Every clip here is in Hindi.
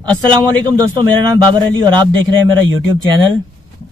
वालेकुम दोस्तों, मेरा नाम बाबर अली और आप देख रहे हैं मेरा यूट्यूब चैनल।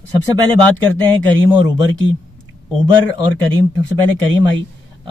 सबसे पहले बात करते हैं करीम और उबर की। उबर और करीम, सबसे पहले करीम आई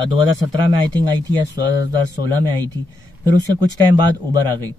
2017 में आई थिंक आई थी या 2016 में आई थी। फिर उससे कुछ टाइम बाद उबर आ गई।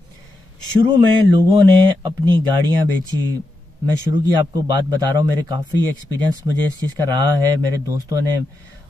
शुरू में लोगों ने अपनी गाड़ियाँ बेची। मैं शुरू की आपको बात बता रहा हूँ, मेरे काफ़ी एक्सपीरियंस मुझे इस चीज़ का रहा है। मेरे दोस्तों ने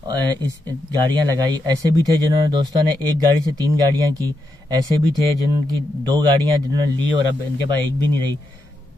इस गाड़ियाँ लगाई। ऐसे भी थे जिन्होंने दोस्तों ने एक गाड़ी से तीन गाड़ियाँ की। ऐसे भी थे जिनकी दो गाड़ियाँ जिन्होंने ली और अब इनके पास एक भी नहीं रही।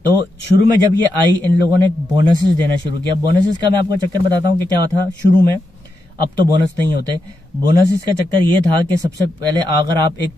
तो शुरू में जब ये आई, इन लोगों ने बोनसेस देना शुरू किया। बोनसेस का मैं आपको चक्कर बताता हूँ कि क्या था शुरू में। अब तो बोनस नहीं होते। बोनसेस का चक्कर ये था कि सबसे पहले अगर आप एक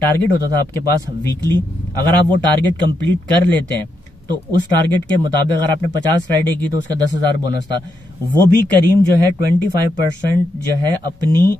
टारगेट होता था आपके पास वीकली। अगर आप वो टारगेट कंप्लीट कर लेते हैं तो उस टारगेट के मुताबिक अगर आपने 50 फ्राइडे की तो उसका दस हज़ार बोनस था। वो भी करीम जो है 25 परसेंट जो है अपनी,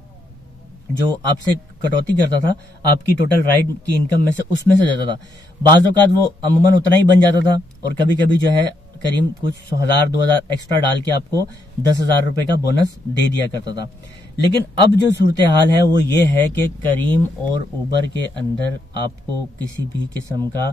जो आपसे कटौती करता था, आपकी टोटल राइड की इनकम में से उसमें से देता था। बाज वो अमूमन उतना ही बन जाता था और कभी कभी जो है करीम कुछ हज़ार, दो हज़ार एक्स्ट्रा डाल के आपको दस हज़ार रुपए का बोनस दे दिया करता था। लेकिन अब जो सूरत हाल है वो ये है कि करीम और उबर के अंदर आपको किसी भी किस्म का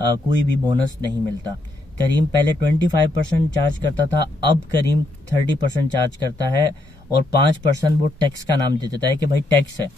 कोई भी बोनस नहीं मिलता। करीम पहले 25 परसेंट चार्ज करता था, अब करीम 30 परसेंट चार्ज करता है और पाँच परसेंट वो टैक्स का नाम दे देता है कि भाई टैक्स है,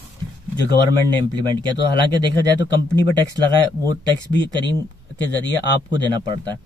जो गवर्नमेंट ने इम्प्लीमेंट किया। तो हालाँकि देखा जाए तो कंपनी पर टैक्स लगा है, वो टैक्स भी करीम के ज़रिए आपको देना पड़ता है।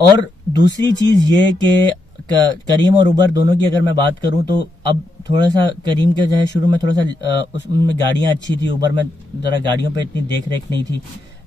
और दूसरी चीज़ ये कि करीम और उबर दोनों की अगर मैं बात करूँ तो अब थोड़ा सा करीम के जो है शुरू में थोड़ा सा उसमें गाड़ियाँ अच्छी थी, उबर में जरा गाड़ियों पे इतनी देख रेख नहीं थी।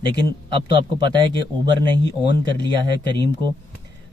लेकिन अब तो आपको पता है कि ऊबर ने ही ऑन कर लिया है करीम को।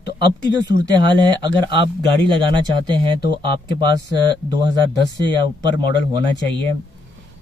तो अब की जो सूरत हाल है, अगर आप गाड़ी लगाना चाहते हैं तो आपके पास 2010 से या ऊपर मॉडल होना चाहिए।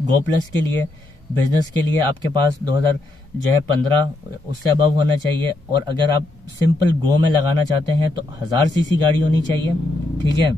गो प्लस के लिए बिज़नेस के लिए आपके पास 2000 जो है, पंद्रह, उससे अबव होना चाहिए। और अगर आप सिंपल गो में लगाना चाहते हैं तो हज़ार सीसी गाड़ी होनी चाहिए। ठीक है?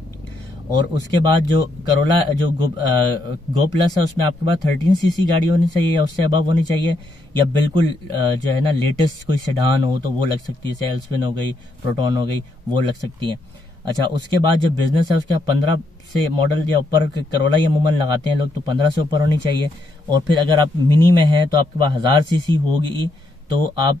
और उसके बाद जो करोला जो गो, आ, गो प्लस है उसमें आपके पास थर्टीन सीसी गाड़ी होनी चाहिए या उससे अबव होनी चाहिए या बिल्कुल आ, जो है ना लेटेस्ट कोई सेडान हो तो वो लग सकती है सेल्सविन हो गई प्रोटोन हो गई वो लग सकती है। अच्छा उसके बाद जो बिज़नेस है उसके पंद्रह से मॉडल या ऊपर करोला या मुमन लगाते हैं लोग तो पंद्रह से ऊपर होनी चाहिए। और फिर अगर आप मिनी में हैं तो आपके पास हज़ार सीसी होगी तो आप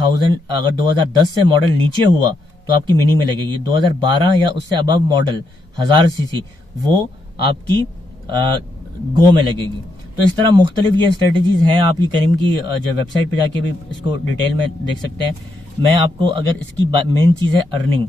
थाउज़ेंड अगर 2010 से मॉडल नीचे हुआ तो आपकी मिनी में लगेगी 2012 या उससे अबव मॉडल हज़ार सीसी, वो आपकी गो में लगेगी। तो इस तरह मुख्तलिफ़ ये स्ट्रेटेजीज हैं आपकी करीम की जो वेबसाइट पे जाके भी इसको डिटेल में देख सकते हैं। मैं आपको अगर इसकी मेन चीज़ है अर्निंग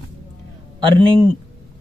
अर्निंग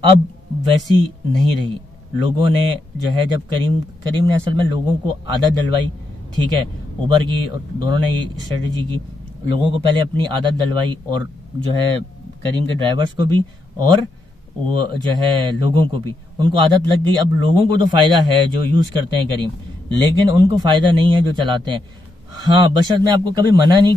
अब वैसी नहीं रही। लोगों ने जो है, जब करीम करीम ने असल में लोगों को आदत डलवाई, ठीक है उबर की और दोनों ने ये स्ट्रेटेजी की। लोगों को पहले अपनी आदत डलवाई और जो है, करीम के ड्राइवर्स को भी और वो जो है लोगों को भी। उनको आदत लग गई। अब लोगों को तो फ़ायदा है जो यूज़ करते हैं करीम। लेकिन उनको फ़ायदा नहीं है जो चलाते हैं। हाँ बशर्त मैं आपको कभी मना नहीं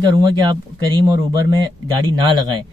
करूँगा कि आप करीम और उबर में गाड़ी ना लगाएँ।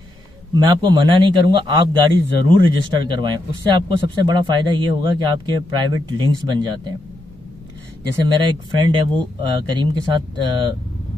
मैं आपको मना नहीं करूँगा आप गाड़ी ज़रूर रजिस्टर करवाएँ। उससे आपको सबसे बड़ा फ़ायदा ये होगा कि आपके प्राइवेट लिंक्स बन जाते हैं। जैसे मेरा एक फ्रेंड है वो आ, करीम के साथ आ,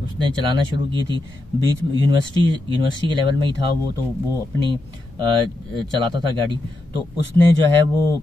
उसने चलाना शुरू की थी। बीच यूनिवर्सिटी यूनिवर्सिटी के लेवल में ही था वो तो वो अपनी चलाता था गाड़ी। तो उसने जो है वो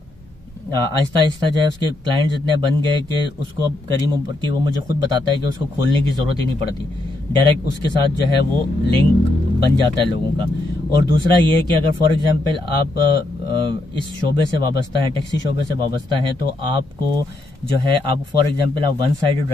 आहिस्ता आहिस्ता जो है उसके क्लाइंट्स इतने बन गए कि उसको अब करीम की वो मुझे खुद बताता है कि उसको खोलने की ज़रूरत ही नहीं पड़ती। डायरेक्ट उसके साथ जो है वो लिंक बन जाता है लोगों का। और दूसरा ये कि अगर फॉर एग्जांपल आप इस शोबे से वाबस्ता है, टैक्सी शोबे से वाबस्ता है तो आपको जो है, आप फॉर एग्जांपल आप वन साइड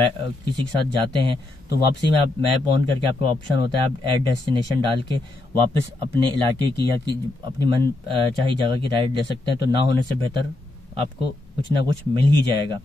किसी के साथ जाते हैं तो वापसी में आप मैप ऑन करके आपका ऑप्शन होता है, आप एड डेस्टिनेशन डाल के वापस अपने इलाके की या कि, अपनी मन चाहे जगह की राइड ले सकते हैं तो ना होने से बेहतर आपको कुछ ना कुछ मिल ही जाएगा।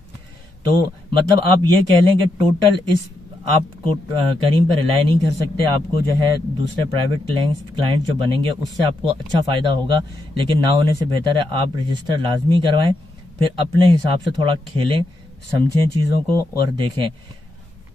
तो मतलब आप ये कह लें कि टोटल इस आपको करीम पर रिलाई नहीं कर सकते, आपको जो है दूसरे प्राइवेट क्लाइंट जो बनेंगे, उससे आपको अच्छा फ़ायदा होगा, लेकिन ना होने से बेहतर है आप रजिस्टर लाजमी करवाएँ, फिर अपने हिसाब से थोड़ा खेलें, समझें चीज़ों को और देखें।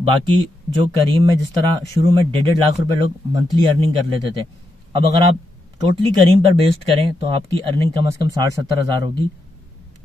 बाकी जो करीम में जिस तरह शुरू में डेढ़ डेढ़ लाख रुपए लोग मंथली अर्निंग कर लेते थे, अब अगर आप टोटली करीम पर बेस्ड करें तो आपकी अर्निंग कम से कम साठ सत्तर हज़ार होगी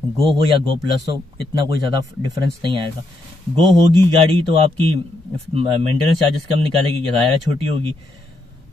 गो हो या गो प्लस हो, इतना कोई ज़्यादा डिफरेंस नहीं आएगा। गो होगी गाड़ी तो आपकी मेंटेनेंस चार्जेस कम निकालेगी, किराया छोटी होगी।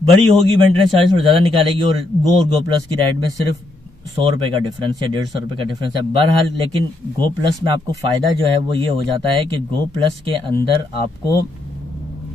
बड़ी होगी मेंटेनेंस चार्जेस थोड़ा ज़्यादा निकालेगी और गो और गो प्लस की राइड में सिर्फ़ सौ रुपए का डिफरेंस या डेढ़ सौ रुपए का डिफरेंस है। बहरहाल, लेकिन गो प्लस में आपको फ़ायदा जो है वो ये हो जाता है कि गो प्लस के अंदर आपको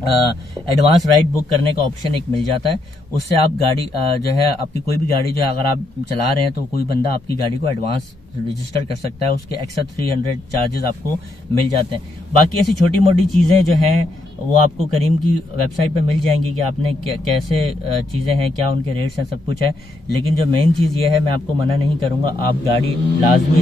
एडवांस राइड बुक करने का ऑप्शन एक मिल जाता है। उससे आप गाड़ी जो है, आपकी कोई भी गाड़ी जो है, अगर आप चला रहे हैं तो कोई बंदा आपकी गाड़ी को एडवांस रजिस्टर कर सकता है। उसके एक्स्ट्रा थ्री हंड्रेड चार्जेस आपको मिल जाते हैं। बाकी ऐसी छोटी मोटी चीज़ें जो हैं, वो आपको करीम की वेबसाइट पे मिल जाएँगी कि आपने कैसे चीज़ें हैं, क्या उनके रेट्स हैं, सब कुछ है। लेकिन जो मेन चीज़ ये है, मैं आपको मना नहीं करूँगा, आप गाड़ी लाजमी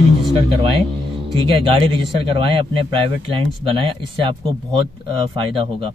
रजिस्टर करवाएँ, ठीक है? गाड़ी रजिस्टर करवाएँ, अपने प्राइवेट क्लाइंट्स बनाएँ, इससे आपको बहुत फ़ायदा होगा।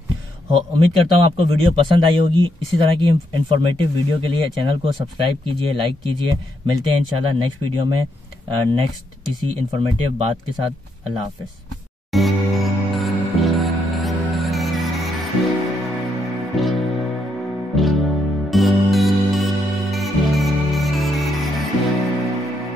उम्मीद करता हूँ आपको वीडियो पसंद आई होगी। इसी तरह की इन्फॉर्मेटिव वीडियो के लिए चैनल को सब्सक्राइब कीजिए लाइक कीजिए। मिलते हैं इंशाल्लाह नेक्स्ट वीडियो में। नेक्स्ट किसी इन्फॉर्मेटिव बात के साथ। अल्लाह हाफिज़।